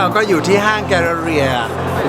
เราก็อยู่ที่ห้างแกลเลอรีย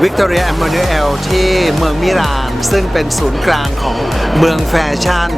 วิกตอเรียแอมมานูเอลที่เมืองมิลานซึ่งเป็นศูนย์กลางของเมืองแฟชั่น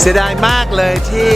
เสียดายมากเลยที่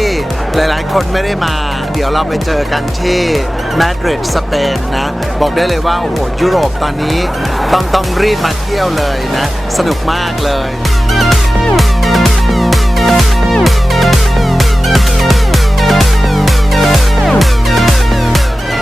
หลายๆ คนไม่ได้มา เดี๋ยวเราไปเจอกันที่มาดริดสเปนนะ บอกได้เลยว่า โอ้โห ยุโรปตอนนี้ต้องต้องรีบมาเที่ยวเลยนะ สนุกมากเลย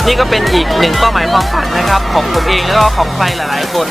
นี่ก็เป็นอีกหนึ่งเป้าหมายความฝันนะครับ ของผมเองแล้วก็ของใครหลาย ๆ คน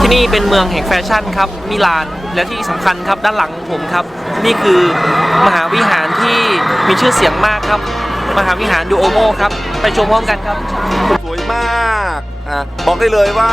ที่นี่เป็นเมืองแห่งแฟชั่นครับมิลานและที่สำคัญครับด้านหลังผมครับ นี่คือมหาวิหารที่มีชื่อเสียงมากครับ มหาวิหารดูโอโมครับ ไปชมพร้อมกันครับสวยมากอะบอกได้เลยว่า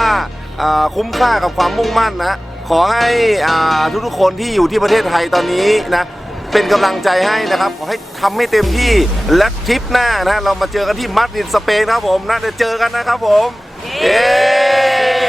อ่าคุ้มค่ากับความมุ่งมั่นนะขอให้อ่าทุกๆคนที่อยู่ที่ประเทศไทยตอนนี้นะ เป็นกำลังใจให้นะครับ ขอให้ทำให้เต็มที่และทริปหน้านะเรามาเจอกันที่มาดริดสเปนนะครับผมน่าจะเจอกันนะครับผมเย้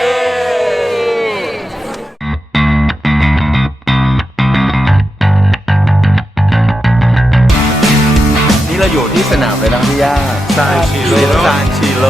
นี่เราอยู่ที่สนามเลยนะพี่ย่าซานชิโร่ซานชิโล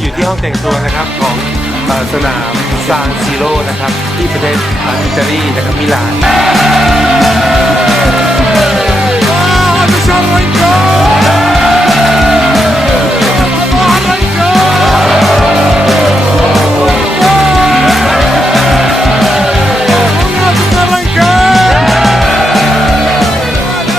อยู่ที่ห้องแต่งตัวนะครับของเอ่อ สนามซานซิโร่นะครับ ที่ประเทศอิตาลีนะครับมิลาน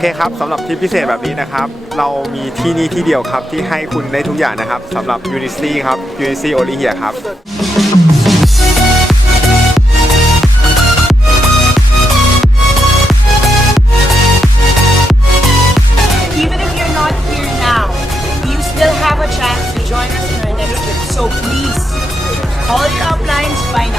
เคครับสำหรับทริปพิเศษแบบนี้นะครับ เรามีที่นี่ที่เดียวครับ ที่ให้คุณได้ทุกอย่างนะครับสำหรับ Unisy ครับ Unisy o l i h i a ครับ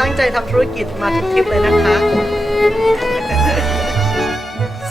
ตั้งใจทำธุรกิจมาทุกทริปเลยนะคะ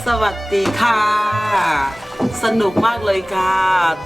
สวัสดีค่ะ สนุกมากเลยค่ะ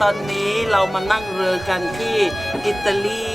ตอนนี้เรามานั่งเรือกันที่อิตาลี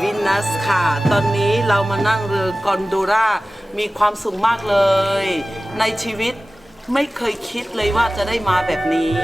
วินัสค่ะ ตอนนี้เรามานั่งเรือกอนโดรามีความสุขมากเลย ในชีวิตไม่เคยคิดเลยว่าจะได้มาแบบนี้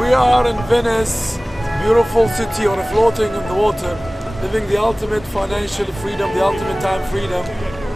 We are in Venice, beautiful city on a floating in the water, living the ultimate financial freedom, the ultimate time freedom.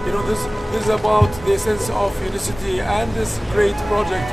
You know, this, this is about the essence of unicity and this great project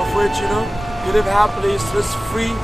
of which, you know, you live happily, stress-free,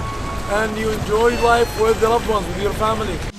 and you enjoy life with the loved ones, with your family.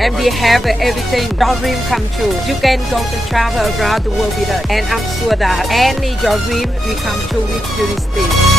And we have everything. Your dream come true. You can go to travel around the world with us, and I'm sure that any your dream will come true with Unity.